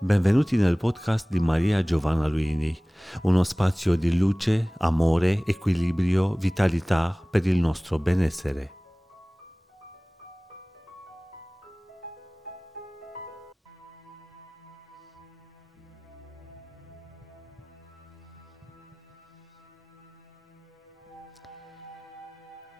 Benvenuti nel podcast di Maria Giovanna Luini, uno spazio di luce, amore, equilibrio, vitalità per il nostro benessere.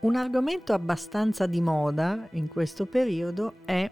Un argomento abbastanza di moda in questo periodo è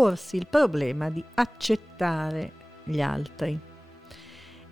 porsi il problema di accettare gli altri.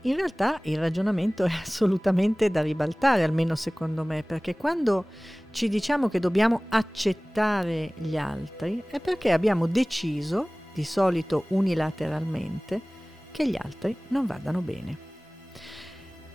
In realtà il ragionamento è assolutamente da ribaltare, almeno secondo me, perché quando ci diciamo che dobbiamo accettare gli altri è perché abbiamo deciso, di solito unilateralmente, che gli altri non vadano bene.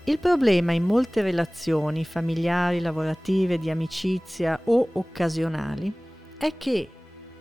Il problema in molte relazioni familiari, lavorative, di amicizia o occasionali è che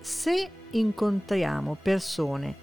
se incontriamo persone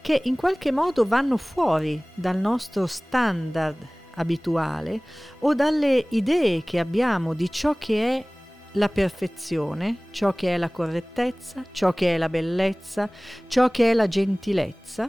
che in qualche modo vanno fuori dal nostro standard abituale o dalle idee che abbiamo di ciò che è la perfezione, ciò che è la correttezza, ciò che è la bellezza, ciò che è la gentilezza,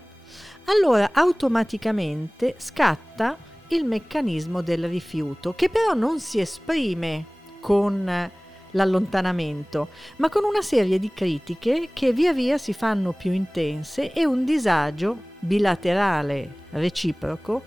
allora automaticamente scatta il meccanismo del rifiuto, che però non si esprime con l'allontanamento, ma con una serie di critiche che via via si fanno più intense e un disagio bilaterale reciproco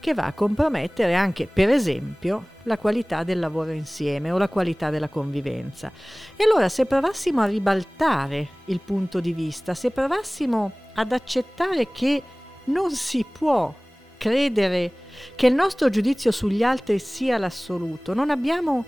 che va a compromettere anche, per esempio, la qualità del lavoro insieme o la qualità della convivenza. E allora se provassimo a ribaltare il punto di vista, se provassimo ad accettare che non si può credere che il nostro giudizio sugli altri sia l'assoluto. Non abbiamo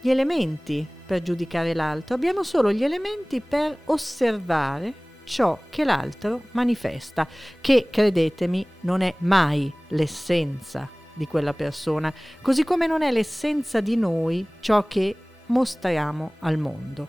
gli elementi per giudicare l'altro, abbiamo solo gli elementi per osservare ciò che l'altro manifesta, che credetemi non è mai l'essenza di quella persona, così come non è l'essenza di noi ciò che mostriamo al mondo.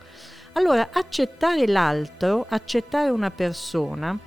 Allora, accettare l'altro, accettare una persona,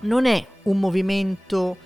non è un movimento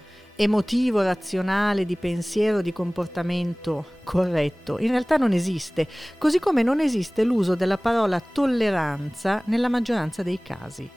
emotivo, razionale, di pensiero, di comportamento corretto. In realtà non esiste, così come non esiste l'uso della parola tolleranza nella maggioranza dei casi.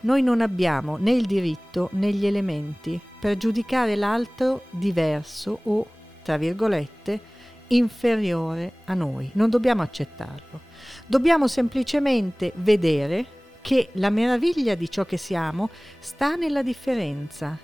Noi non abbiamo né il diritto né gli elementi per giudicare l'altro diverso o, tra virgolette, inferiore a noi. Non dobbiamo accettarlo. Dobbiamo semplicemente vedere che la meraviglia di ciò che siamo sta nella differenza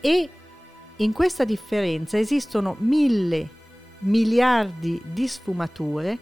e in questa differenza esistono mille miliardi di sfumature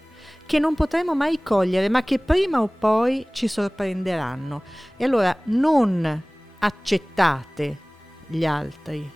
che non potremo mai cogliere, ma che prima o poi ci sorprenderanno. E allora non accettate gli altri,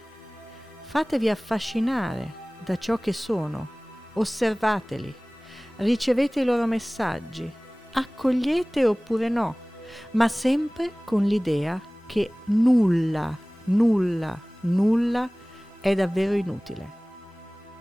fatevi affascinare da ciò che sono, osservateli, ricevete i loro messaggi, accogliete oppure no, ma sempre con l'idea che nulla, nulla, nulla è davvero inutile.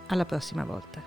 Alla prossima volta.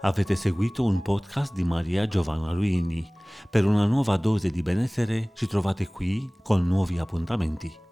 Avete seguito un podcast di Maria Giovanna Luini. Per una nuova dose di benessere ci trovate qui con nuovi appuntamenti.